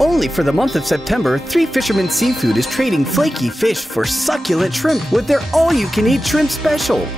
Only for the month of September, Three Fishermen Seafood is trading flaky fish for succulent shrimp with their all you can eat shrimp special.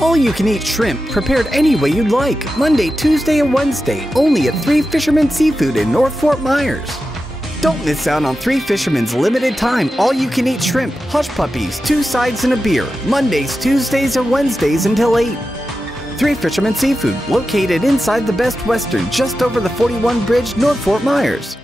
All you can eat shrimp prepared any way you'd like, Monday, Tuesday, and Wednesday, only at Three Fishermen Seafood in North Fort Myers. Don't miss out on Three Fishermen's limited time all you can eat shrimp, hush puppies, two sides, and a beer, Mondays, Tuesdays, and Wednesdays until 8. Three Fishermen Seafood, located inside the Best Western just over the 41 Bridge, North Fort Myers.